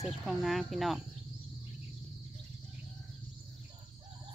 สุดของนางพี่น้อง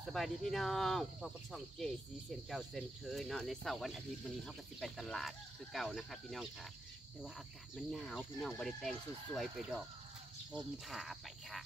สบายดีพี่น้องพบกับช่องเจสีเซนเก่าเซนเคยเนาะในเสาร์วันอาทิตย์วันนี้เขาก็สิไปตลาดคือเก่านะคะพี่น้องค่ะ แต่ว่าอากาศมันหนาวพี่น้องบริแต่งสุดสวยไปดอกพมผ่าไปค่ะ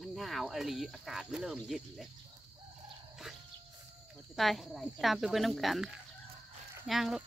มันหนาวอลีอากาศมันเริ่มเย็นเลยไปตามไปเบิ่งน้ำกันย่างลูก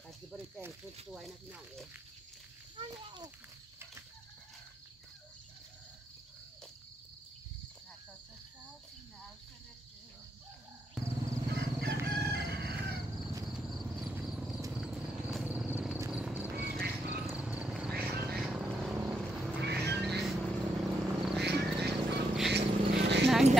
ไปคือบริแต่งสุดสวยนะพี่น้องเอ้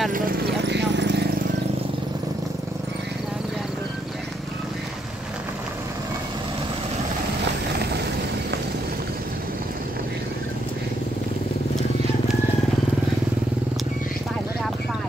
ย นางยันรถเหยียบพี่น้องนางยันรถเหยียบ ป้ายมาดามป้าย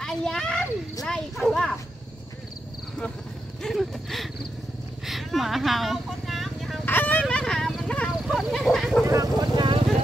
อายังไล่เขาว่า หมาเห่า เอ้ยมาหามันเห่าคนนะหาคนน้ำเลย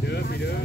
เด้อพี่เด้อ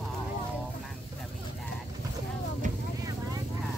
อ๋อมังสวิรัตค่ะ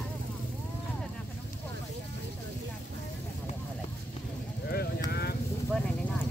เออเอายาง เบิ้ลหน่อยหน่อย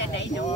จะได้ดู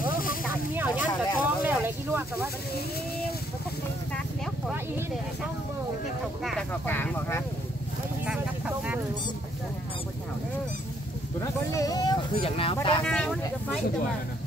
เออห้องการเงี้ยยันกระท้องแล้วเลยอีลวกกับว่ามันนี้มันจะเป็นการแล้วขออีนี่เลยต้องมือที่เขากาจะเขากลางบอกคะการกับเขากันตัวนั้นคนเลวก็คืออย่างน้ำตาได้ลไงมันจะไปตัวจะมานั้นนะ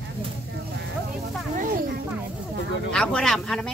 เอาพอดำเอาได้ไหม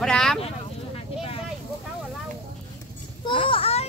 พอด ปูเอ้ย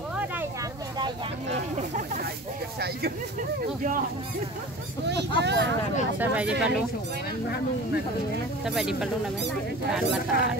โอ้ได้ยังมีได้ยังมี สบายดีปะลุงสบายดีปะลุงนะแม่การมาตลาด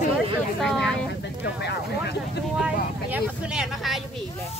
ซื้อเสียซอยำยังมาขึ้นแลนมาคายอยู่พี่เลย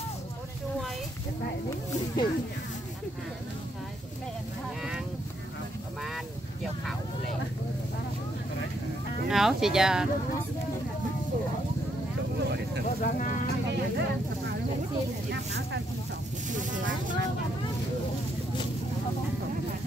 ยางประมาณเกี่ยวเข่าเลยเอาสิ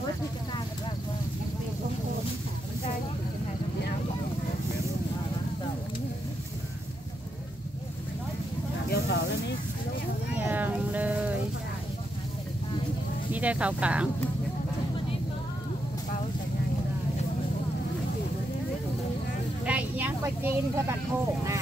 ยายังเลยมีแต่เขาวกลางได้ยังไปจีนเพื่อบัดโคกนะ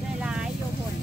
ได้ร้ายโยคน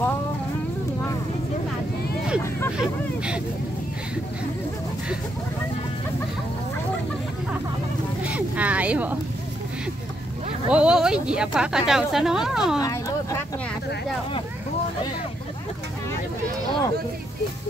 บ้อง หายบ่โอ้ยโอ้ยเหยียบพักกระเจ้าซะเนาะไปโลดพักหยาทุกเจ้า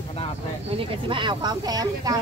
ขนาดแท้วันนี้ก็สิมาเอาของแถมกัน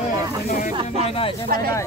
จะได้ได้จะได้ได้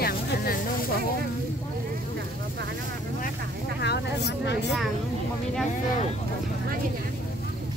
อย่างอันนั้นนุ่งกว่าห่มเท้านั้นมันยังมันมีแนวซื้อ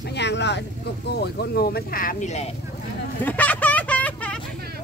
มันยังรอโกโก้คนโง่มันถามนี่แหละ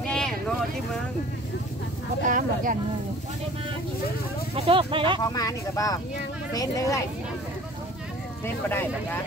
แน่โง่ที่มึงเขาตามหรอกยันงูปโชคไปแล้วของมานี่ก็บ่เส้นเรื่อยเส้นบ่ได้เหมือนกัน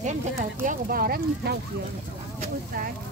เส้นจะเขาเกี้ยวกับบ่อแล้วมีข้าวเกี้ยว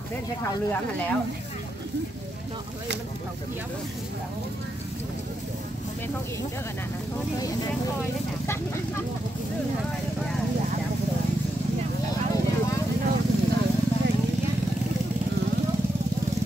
เส้นใช้ขาวเหลืองหันแล้ว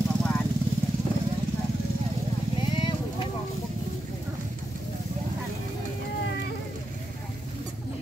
ของหวาน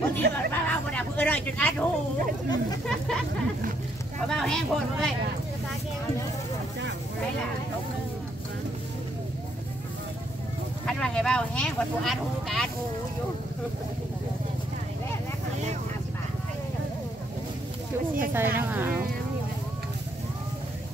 วันนี้มันบ้าๆบ่ได้เพื่อนเลยจนอัดหูบ้าๆแห้งโพดเลยไปล่ะคันว่าให้เบ้าแห้งกว่าผู้อัดหูกอัดหูอยู่ใส่น้ำอ่าว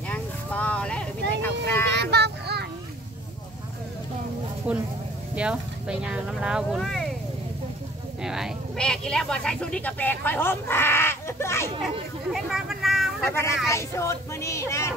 ยังบ่แล้วมีแต่ข้าวกลางคุณเดี๋ยวไปย่างน้ำลาวคุณ ไม่ไหวแปลกอีแล้วบ่ใส่ชุดนี้ก็แปลกคอยห่มผ้าเอ้ยเห็นมามะนาวแล้วก็ได้ใส่ชุดมื้อนี้นั่น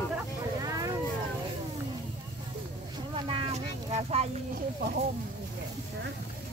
มะนาวกระใส่ชื่อประหม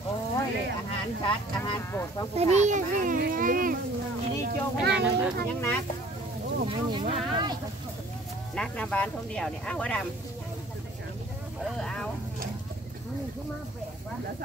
โอ้ยอาหารชัดอาหารโปรดของผู้ข้าก็มาอีนี่โจงไม่ยังยังนักนักนาบานทุ่งเดียวนี่อ้าวดำเออเอา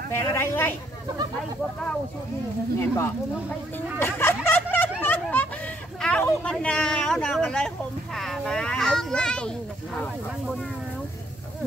แปลกอะไรเอ้ย ไปก็เก้าชุดนี่เห็นบอกเอามะนาวน้องก็เลยห่มผ้ามามันบนนาว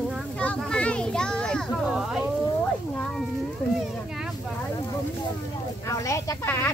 งามโอ้ยโอ้ยงามดีเป็นงามไปบนนาวเอาแล้วจะขาด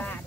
บาท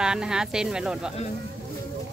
ร้านอาหารเส้นไว้โหลดบ่ใ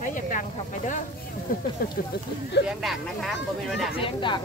ครอยากดังขับไปเด้อเสียงดังนะคะบ่เป็นว่าดังเสียงดัง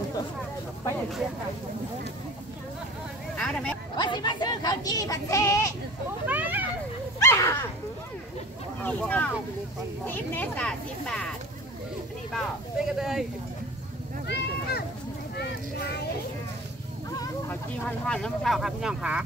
ไปอยากเชียร์ใครเอาได้ไหมว่าสิมาซื้อข้าวจี้ผัดเทสิบเมษาสิบบาทอันนี้บอกไปกันเลยข้าวจี้พันๆน้ำเช้าครับพี่น้องค่ะ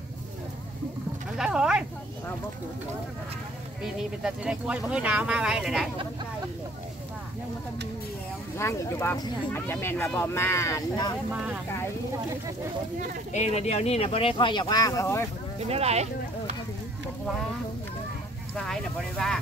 น้ำใจเฮ้ย ปีนี้เป็นตาสิได้กล้วยบ่เฮ้ยหนาวมาไว้เลยได้นั่งอยู่บ่อาจจะแม่นว่าบ่มาเนาะเองนะเดียวนี่นะบ่ได้ค่อยอยากว่างแล้วเฮ้ยกินเท่าไหร่ว่างสายน่ะบ่ได้ว่าง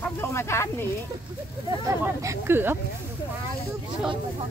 ทำโทรมาทานหนีเกือบ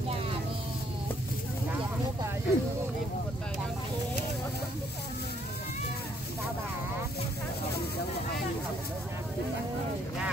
ย่า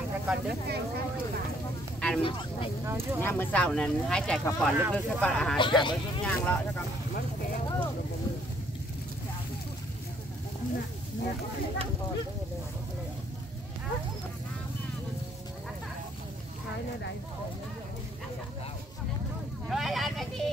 งซะก่อนเด้ออันย่างมื้อเช้านั้นหายใจเข้าปอดลึกๆซะก่อนอาหารจากเบิ่อย่างแล้วซะก่อนร้อยอันไปที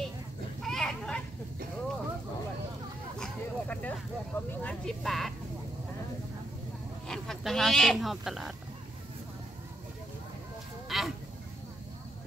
แพงเว้กันเด้อบ่มีเงิน10บาท แพงคักจะเด้หาเส้นหอบตลาดอะ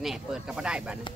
แหน่เปิดก็บ่ได้บัดนะ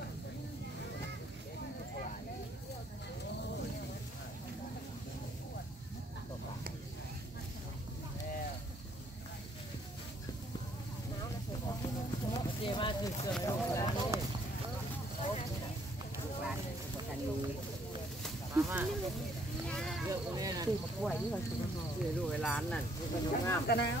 ูกไปร้านนั่นลูกงามกันแล้ว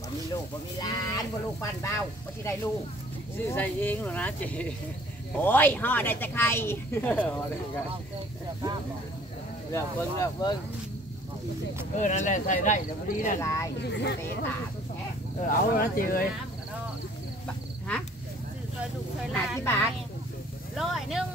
บ่มีลูกบ่มีหลานบ่ลูกปั้นเบาบ่สิได้ลูกชื่อใส่เองหรอนะเจ๊โอ้ยห่อได้แต่ไข่เลือกเบิ้งเลือกเบิ้งเออนั่นแหละใส่ได้เดี๋ยวพอดีละนั่นลายเตะตาเออเอานะเจ๊เลยฮะหาที่บาท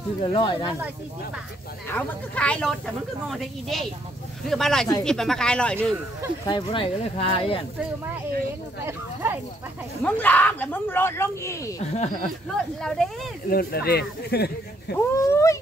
ชื่อละร้อยนั่นเอามันก็ขายรถแต่มันก็งงแต่อีเด้ ซื้อมาร้อยสี่สิบมันมาขายร้อยหนึ่งใส่ผู้ใดก็เลยขายอะซื้อมาเองไปไปไปมึงลองแล้วมึงลดลงอีกรุ่นเราได้เลิศละดิอุ้ย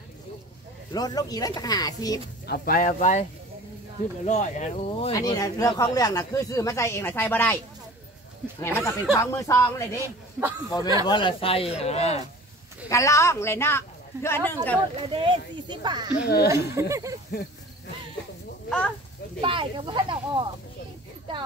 ลดลงอีกแล้วจะหาสิบเอาไปเอาไปชื่อละร้อยอะโอ้ยอันนี้นะเรื่องของเรื่องนะคือซื้อมาใส่เองนะใส่บ่ได้แหมมันก็เป็นของมือซองเลยดิบ่แม่นบ่ละใส่อะกะลองเลยเนาะเพื่อหนึ่งกับรุ่นเราได้สี่สิบบาทเออเออ ป้ายกับว่าเราออกเก่า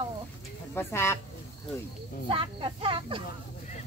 ประสากเฮ้ยซักกับซัก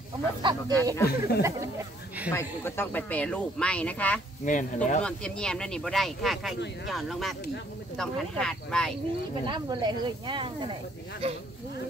เอามาเอาซักลงเอมางพี่น้องไปกูก็ต้องไปแปรรูปใหม่นะคะแม่นหั่นตุกแล้วนวมเตรียมเยี่ยมนั่นนี่บ่ได้ค่ะค่ะย่อนลงมาอีกต้องหันหาดไว้นี่เป็นน้ำบนเลยเฮ้ยย่างอะไร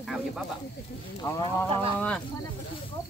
เอาอยู่บ่บ่เอามามามามา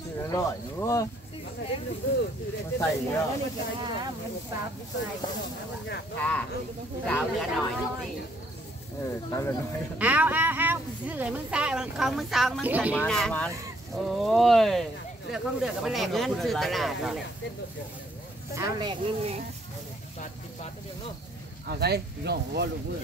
ซื้ออร่อยโอ้ยมา ใส่แล้วค่ะสาวเหลือหน่อยสิเออตามเลยหน่อยเอาเอาเอาซื้อให้มึงซ่ของมึงซองมึงเกินนี่นะโอ้ยเลือกของเลือกก็มาแลกเงินซื้อตลาดนี่แหละเอาแหลกเงินไงเอาใส่น้องว่าลูกมือ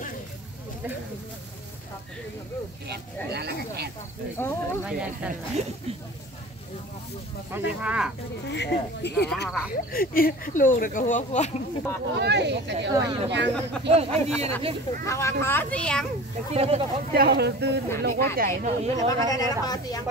แอดแล้วแอดมาอยากกันละสวั สดีค่ะเออน้องค่ะลูกเลยก็หัวควางโอ้ยกระเดี๋ยวยังภาวะขอเสียงเจ้าตื่นลงว่าใจเนาะแล้วก็ได้แล้วขอเสียงไป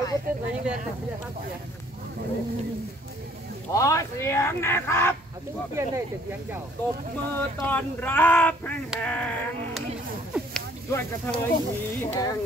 ขอเสียงนะครับตบมือตอนรับแห่งๆ ด้วยกระเทยหนีแห่ง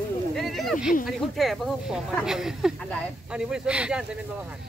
อันนี้คุณแฉป่ะเขาของมาด้วยอันไหนอันนี้ไม่ได้ซื้อมีย่านใส่เป็นบริหาร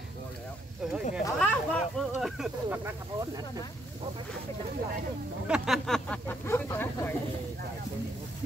เอาละเออเออเออปักนักขับรถนะ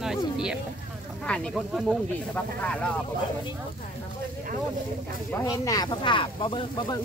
น้อยสิเดียบผ่านนี่คนที่มุ่งดีแต่ว่าผ่ารอบบ่เห็นหน้าพระภาบ่เบิ่งบ่เบิ่ง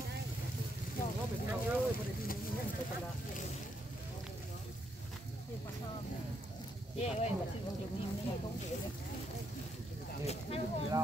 เรา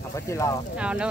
เอาไปที่เราเอาแล้ว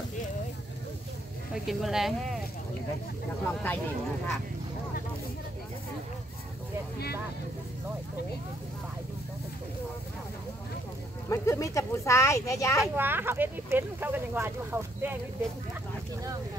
ไปกินมื้อแรงนักร้องใจดีค่ะ มันคือมีจับผู้ชายแท้ยาไอ้ยหวาเขาเอ็ดนี่เป็นเขากันยังหวาอยู่เขาแดงนี่เป็น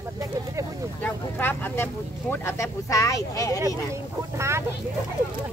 มันจะเกิดไม่ได้ผู้หญิงเจ้าผู้ครับเอาแต่ผู้พูดเอาแต่ผู้ชายแท้นี่นะผู้หญิงคุณหาที่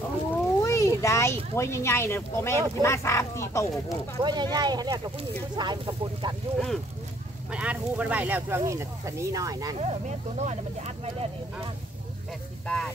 โอ้ยได้โอยใหญ่ๆเนี่ยโกแม่มันสิมาสามสี่โตผู้ตัวใหญ่ๆให้เนี่ยกับผู้หญิงผู้ชายมันกระปนกันอยู่อืมมันอาจหูมันไว้แล้วช่วงนี้น่ะสนีน้อยนั่นเออแม่ตัวน้อยเนี่ยมันจะอัดไว้ได้เนี่ยแปดสิบบาท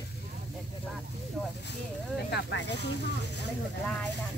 จะกลับไปได้ที่ห้องได้เงินลายนั่น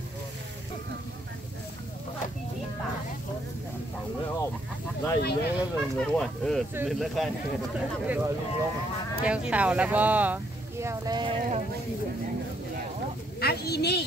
ไม่ออกไล่เยอะเลยเหมือนว่าเออสิเล่นแล้วกันเกี่ยวข่าวแล้วบ่เกี่ยวแล้วเอาอีนี่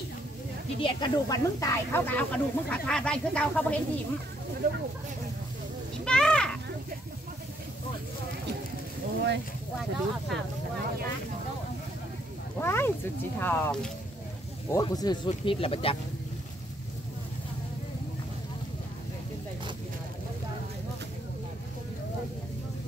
ทีเดียดกระดูกมันมึงตายเขาก็เอากระดูกมึงขาดขาดไว้คือเอาเขาบ่เห็นถิ่มอีบ้าโอ้ยว้ายสุดสีทองโอ้ยกูซื้อสุดพิษแล้วประจักษ์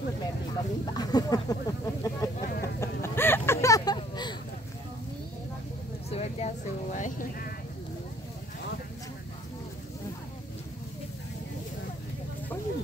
สุดแบบนี้ก็มีบ้า สวยจ้าสวย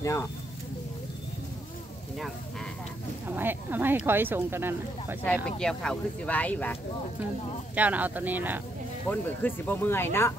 เนาะเนาะอ่าเอามาให้เอามาให้คอยส่งกันนั่นน่ะขอใช่ใช้ไปเกี่ยวเขาคือสิไว้บ่ะเจ้าน่ะเอาตัวนี้แล้วคนเบิกคือสิบ่เมื่อยเนาะ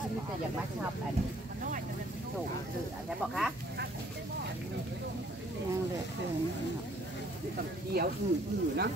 ที่มีแต่อยากมาชอบอัน ถูกคืออะไรบอกคะยังเหลือเกินต้องเกี่ยวอืออือเนาะ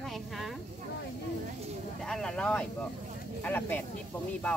ไม่ฮะจะอันละร้อยบ่อันละแปดสิบบ่มีเบา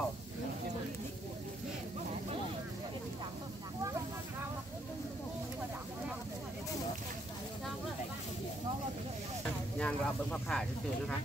ยาง เราเบิ่งพ่อขาซื่อๆนะคะ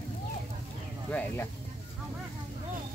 ด้วยอีกแล้ว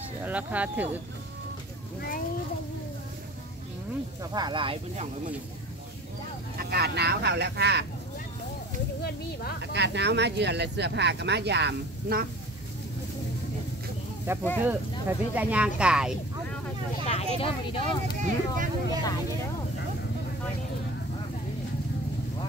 เสือราคาถือเสื้อผ้าหลายเป็นอย่างไรมึงอากาศหนาวเขาแล้วค่ะอากาศหนาวมาเยือนเลยเสื้อผ้าก็มายามเนาะแต่ผู้ชื่อใครพี่จะยางกาย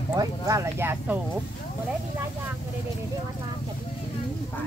โอ้ยว่าระยะสูบหมดแล้วมีลายยางเด็ดๆๆวัดมาแบบป่า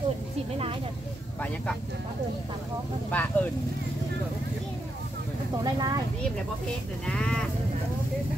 เอิญสิไม่ร้ายเนี่ยป่ายังก็เอิญตัดคอมันป่าเอิญตัวไล่ไล่รีบเลยบ่เพชรเลยนะ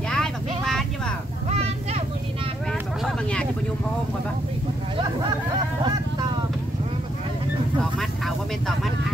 ยายบักเพชรหวานใช่ป่ะหวานเจ้ามือนีนาเป็นแบบว่าบางอย่างที่ประยุมพระโฮมก่อนปะตอกตอกมัดเข่าว่าเป็นตอกมัดขา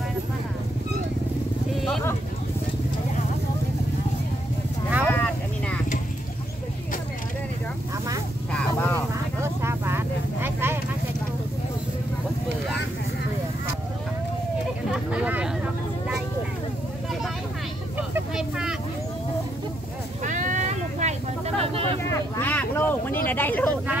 นะได้ลูกนะ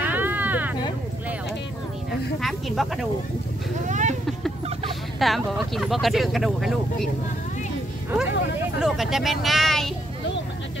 ลูกแล้วนี่นะห้ามกินบอกกระดูกตามบอกว่ากินบอกกระดูกกระดูกให้ลูกกินลูกก็จะแม่นง่าย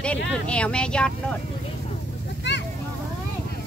เด่นขึ้นแอวแม่ยอดโลด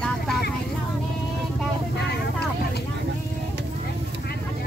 ตอบตอบให้เราแน่การตอบตอบให้เราแน่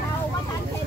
เราว่าท่านเท่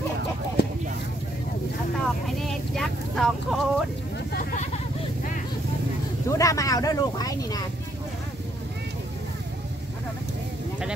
ตอบให้เน่ยักษ์สองคนชูดามาเอาด้วยลูกให้นี่นะ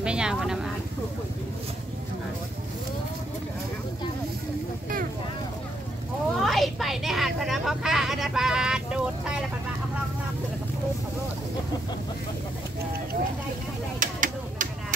ไม่ย่างคนนะมาโอ้ย ไปในหาดพนะพ่อข้าอนบาดโดดใช่แล้วพันมาเอาล่องน้ำเสือกับลูกกับโลดได้ได้ได้ได้ลูกกระ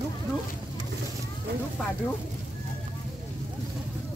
ลุกลุกลุกป่าลุก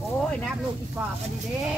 โอ้ยนับลูกอีปอบอันนี้เด้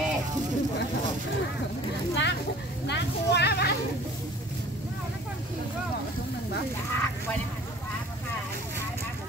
นักนักหัวมันนักไปในหาดพ่อข้าพ่อข้าอันนี้ขายบ้านผม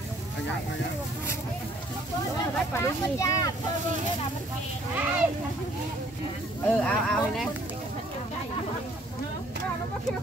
เอาเลยนะ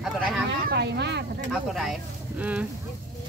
เอาตัวไหนฮะไปมากเอาตัวไหนอืม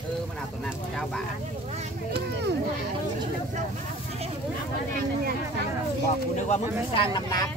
เออมันเอาตัวนั้นเก้าบ่าบอกกูนึกว่ามึงไม่สร้างน้ำหนัก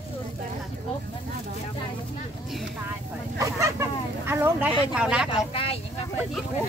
อาลงได้เลยเท่านักเลยใกล้ยังมาเปิดที่คุ้ม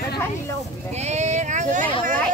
ไปพันลงเอ๊ะเอาเลย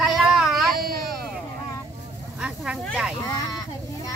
ตลอดมาทางใจ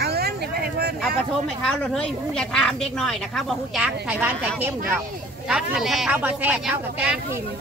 เอาเงินเดี๋ยวไปให้เพิ่นเอาประชมให้เขาเลยเฮ้ยมึงอย่าถามเด็กหน่อยนะครับว่าหูจักไข่บ้านไข่เข้มเราจัดมันเขาบาแซ่บเขากับแกงพิมพ์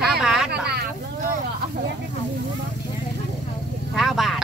ชาวบาทชาวบาท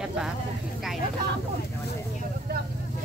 ยับปากไก่นะครับ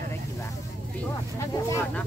อะไรกินวะปิ้งทอดเนาะ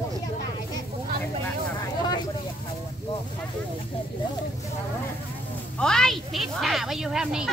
โอ้ยพิษหน้าไว้อยู่แค่นี้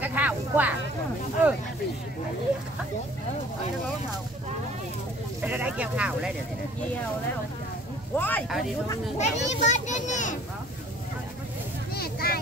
กระข้าวกว่าเออเป็นอะไรเกี่ยวข้าวเลยเดี๋ยวนี้เกี่ยวแล้วโอ้ยเอาดิลูกนึงแต่นี่เบิร์ดด้วยนี่นี่ไก่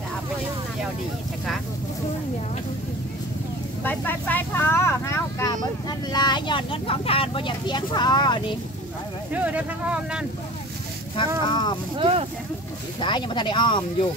จะเอาไปเที่ยวดีใช่คะไปไปไปพอ ลายยอดเงินของทานบ่อยากเพียงพอนี่ชื่อได้พังอ้อมนั่นพักอ้อมอีสายยังไม่ทันได้อ้อมอยู่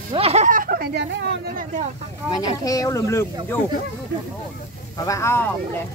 เดี๋ยวไม่อ้อมนั่นแหละเดี๋ยวพังอ้อมมันยังเคี้ยวลืมๆอยู่เพราะว่าอ้อมเลย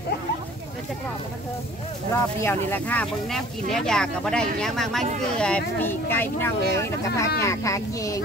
รอบเดียวนี่แหละค่ะเบิ่งแนวกินแนวอยากก็บ่ได้อิหยังมากมายเกลือปีกไก่พี่น้องเอ้ยแล้วก็ผักหญ้าคาเกง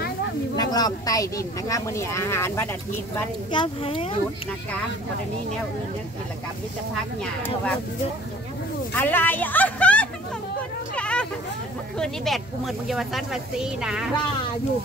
นักรอบใต้ดินนะคะมื้อนี้อาหารวันอาทิตย์วันหยุดนะคะบ่ได้มีแนวอื่นแนวกินแล้วก็มีแต่ผักหญ้าเพราะว่าอะไรอะขอบคุณค่ะเมื่อคื นนี้แบตกูเหมือนมึงจะมาสั้นมาซีนะว่าอยู่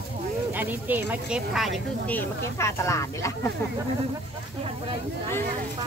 อันนี้เจมาเก็บค่าอย่าพึ่งเจมาเก็บค่าตลาดนี่ละ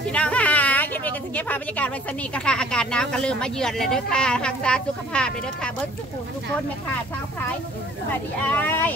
พี่น้องค่ะคลิปนี้ก็จะเก็บภาพบรรยากาศไว้สนิทกันค่ะ อากาศหนาวก็เริ่มมาเยือนเลยเด้อค่ะรักษาสุขภาพเลยเด้อค่ะ เบิ้ลสุขุมทุกคนไหมค่ะเช้าคล้ายสวัสดีอ้าย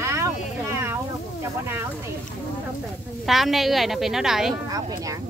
อ้าวหนาวจะว่าหนาวสิถามในเอื่อยน่ะเป็นเท่าใดเอาเป็นหยัง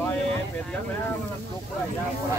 รอยเป็ดยังไงมันลุกได้ยาวว้า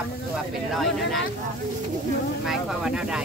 วตัวเป็นรอยนั่นนะหมายความว่าแนวใด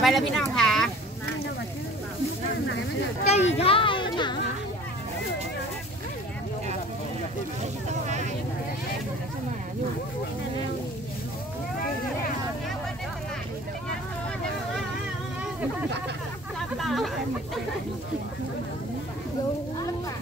ไปแล้วพี่น้องค่ะเจ้าหญิงได้นะ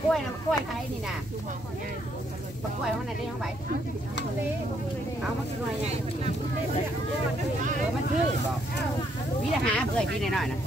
กล้วยนะกล้วยใครนี่นะ กล้วยข้างในได้ยังไงเอามาหน่อยไงเออมันชื่อบอกพี่จะหาเอ้ยพี่หน่อยๆนะ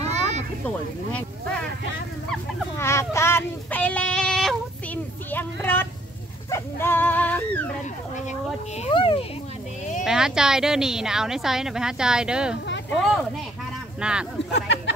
อ้ามันคือตัวแห้งจากกันไปแล้วสิ้นเสียงรถฉันดังรันโอดไปหาจ่ายเด้อนี่นะเอาในไซส์น่ะไปหาจ่ายเด้อโอ้แน่ค่าน้ำนั่น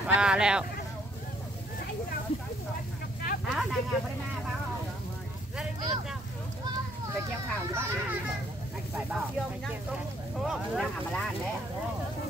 ว่าแล้วเอานางงามไม่ได้มาเปล่า ไปเกี่ยวข่าวอยู่บ้านนะนักไปเปล่านางอามาลาดแล้ว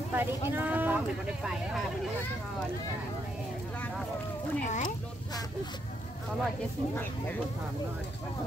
ไปดีพี่น้องไม่ได้ไปค่ะวันนี้พักผ่อนค่ะผู้ไหนก็ร้อยเจ็ดสิบวัน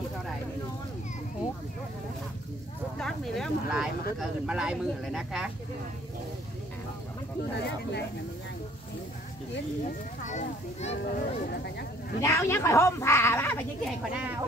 ที่เท่าไหร่นี่ลายมันก็เกินมาลายมือเลยนะคะ พี่ดาวยังคอยห่มผ้าบ้าไปยังไงขอดาว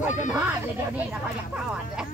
คอยจนฮอดเลยเดี๋ยวนี้นะคอยอยากทอดแล้ว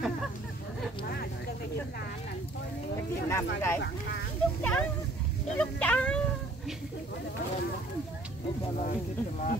ไปกินน้ำยังไงลูกจ้าลูกจ้า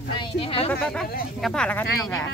ให้นะคะกับผ่านแล้วครับพี่น้องค่ะ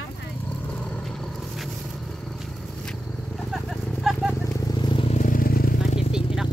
มาเจ็บสิงพี่น้อง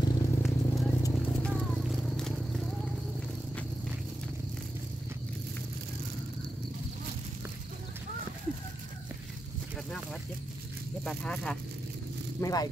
เกิดมาก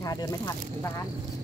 ครับเจ๊เจ๊ปลาท้าค่ะไม่ไหวค่ะเดินไม่ทันถึงบ้าน